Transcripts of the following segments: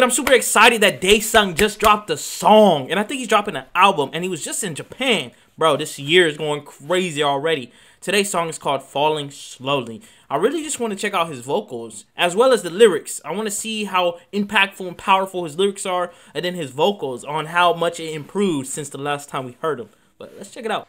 I'm super excited that Daesung just dropped a song, and I think he's dropping an album, and he was just in Japan. Bro, this year is going crazy already. Today's song is called Falling Slowly. I really just want to check out his vocals, as well as the lyrics. I want to see how impactful and powerful his lyrics are, and then his vocals on how much it improved since the last time we heard him. But let's check it out.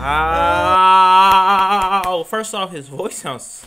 Wow. First off, his voice sounds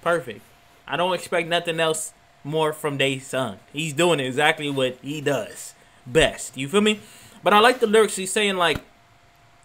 perfect. I don't expect nothing else more from Daesung. He's doing exactly what he does best. You feel me? But I like the lyrics. He's saying like,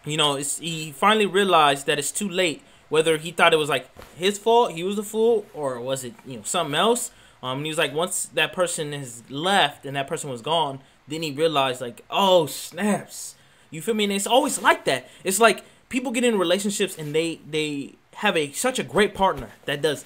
you know, he finally realized that it's too late. Whether he thought it was like his fault, he was the fool, or was it you know something else? Um, and he was like, once that person has left and that person was gone, then he realized like, oh snaps. You feel me? And it's always like that. It's like people get in relationships and they they have a such a great partner that does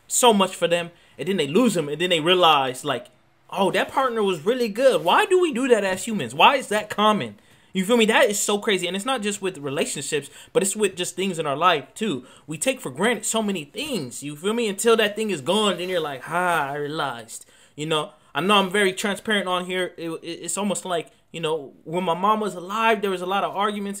so much for them, and then they lose them, and then they realize like, oh, that partner was really good. Why do we do that as humans? Why is that common? You feel me? That is so crazy, and it's not just with relationships, but it's with just things in our life too. We take for granted so many things. You feel me? Until that thing is gone, then you're like, ah, I realized. You know, I know I'm very transparent on here. It, it, it's almost like you know, when my mom was alive, there was a lot of arguments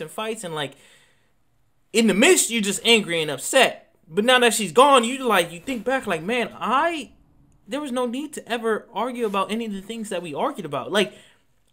and fights, and like in the midst, you're just angry and upset. But now that she's gone, you like you think back like, man, I there was no need to ever argue about any of the things that we argued about. Like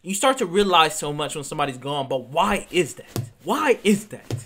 you start to realize so much when somebody's gone, but why is that? Why is that?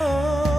Oh.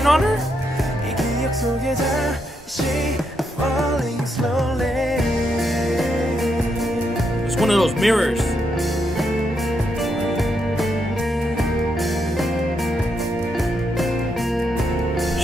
rain on her? It's one of those mirrors.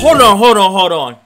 Hold on, hold on, hold on.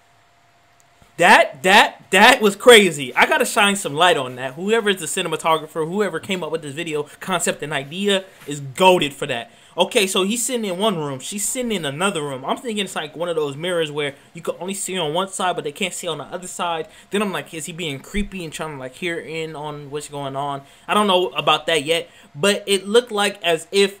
That, that, that was crazy. I gotta shine some light on that. Whoever is the cinematographer, whoever came up with this video concept and idea is goaded for that. Okay, so he's sitting in one room, she's sitting in another room. I'm thinking it's like one of those mirrors where you can only see on one side, but they can't see on the other side. Then I'm like, is he being creepy and trying to like hear in on what's going on? I don't know about that yet, but it looked like as if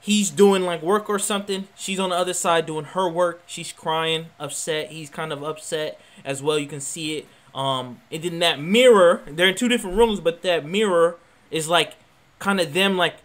he's doing like work or something. She's on the other side doing her work. She's crying, upset. He's kind of upset as well. You can see it. Um, and then that mirror, they're in two different rooms, but that mirror is like kind of them like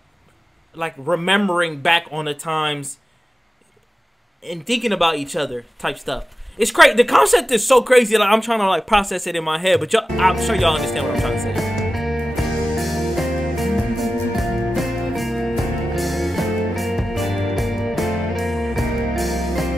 like remembering back on the times and thinking about each other type stuff. It's great. The concept is so crazy. Like I'm trying to like process it in my head, but y'all, I'm sure y'all understand what I'm trying to say.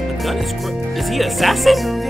The gun is is he assassin?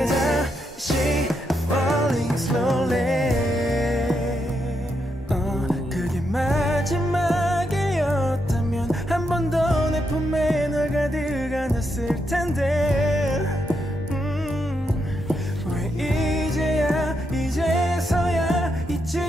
품에 널 가득 안았을 텐데 음, 왜 이제야 이제서야 잊지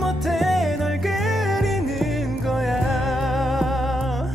못해 널 그리는 거야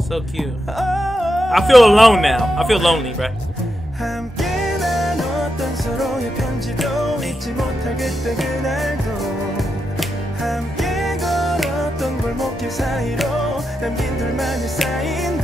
So cute. 어, I feel alone now. I feel lonely, bruh. 함께 나눴던 서로의 편지도 잊지 못하겠다 그날도 함께 걸었던 골목길 사이로 남긴 둘만의 사인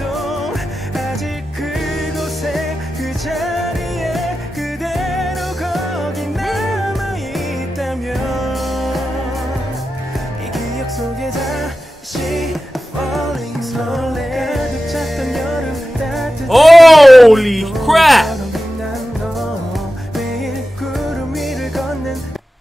Holy crap!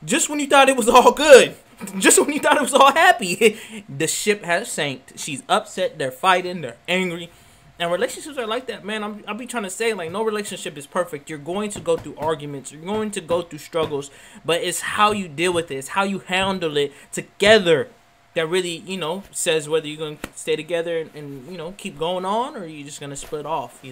Just when you thought it was all good, just when you thought it was all happy, the ship has sank. She's upset, they're fighting, they're angry. And relationships are like that, man. I'm, I'll be trying to say, like, no relationship is perfect. You're going to go through arguments. You're going to go through struggles. But it's how you deal with it. It's how you handle it together that really, you know, says whether you're going to stay together and, and, you know, keep going on or you're just going to split off, you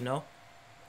know.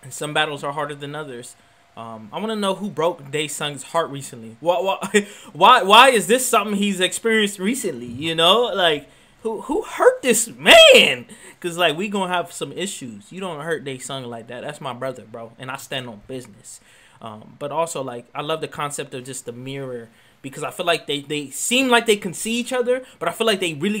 And some battles are harder than others. Um, I want to know who broke Daesung's heart recently. Why, why, why, why is this something he's experienced recently? You know, like who who hurt this man? Cause like we gonna have some issues. You don't hurt Daesung like that. That's my brother, bro, and I stand on business. Um, but also like I love the concept of just the mirror because I feel like they they seem like they can see each other, but I feel like they really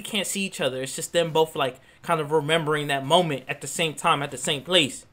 can't see each other. It's just them both like kind of remembering that moment at the same time at the same place,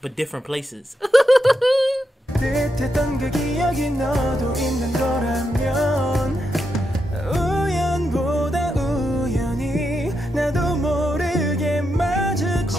but different places.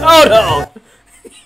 hold on.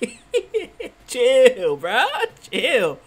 Chill, bro. Chill.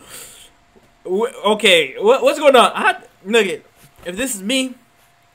Okay, what, what's going on? I nugget. If this is me,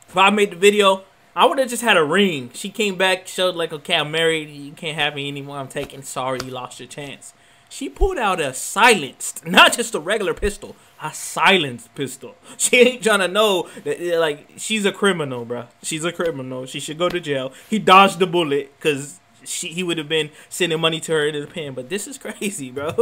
if I made the video, I would have just had a ring. She came back, showed like, okay, I'm married. You can't have me anymore. I'm taking. Sorry, you lost your chance. She pulled out a silenced, not just a regular pistol, a silenced pistol. She ain't trying to know that, like, she's a criminal, bro. She's a criminal. She should go to jail. He dodged the bullet because she he would have been sending money to her in the pen. But this is crazy, bro.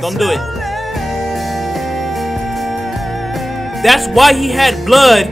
Don't do it. That's why he had blood.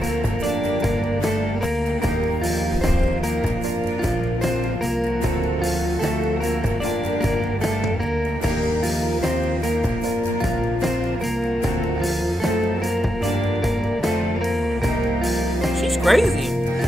She's crazy.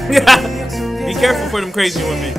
Be careful for them crazy women.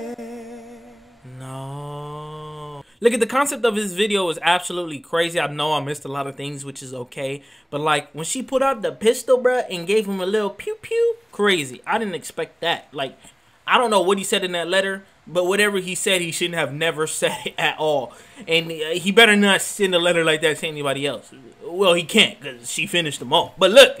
No. Look at the concept of this video is absolutely crazy. I know I missed a lot of things, which is okay. But like when she put out the pistol, bruh, and gave him a little pew pew, crazy. I didn't expect that. Like, I don't know what he said in that letter, but whatever he said, he shouldn't have never said it at all. And uh, he better not send a letter like that to anybody else. Well, he can't because she finished them all. But look,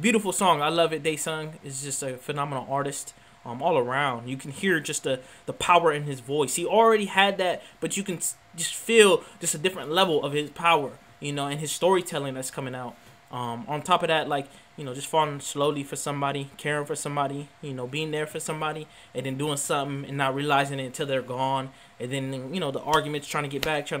beautiful song. I love it. Daesung is just a phenomenal artist. Um, all around, you can hear just the the power in his voice. He already had that, but you can just feel just a different level of his power, you know, and his storytelling that's coming out. Um, on top of that, like you know, just falling slowly for somebody, caring for somebody, you know, being there for somebody, and then doing something and not realizing it until they're gone, and then you know the arguments, trying to get back, trying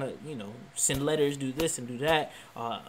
to you know send letters, do this and do that. Uh,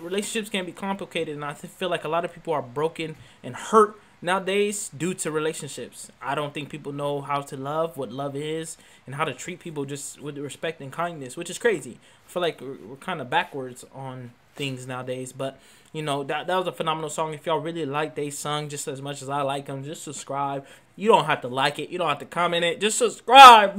relationships can be complicated and i feel like a lot of people are broken and hurt nowadays due to relationships. I don't think people know how to love what love is and how to treat people just with respect and kindness which is crazy. I feel like we're, we're kind of backwards on things nowadays but you know that, that was a phenomenal song. If y'all really like Daesung just as much as i like them just subscribe. You don't have to like it. You don't have to comment it. Just subscribe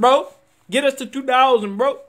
bro. Get us to 2000 bro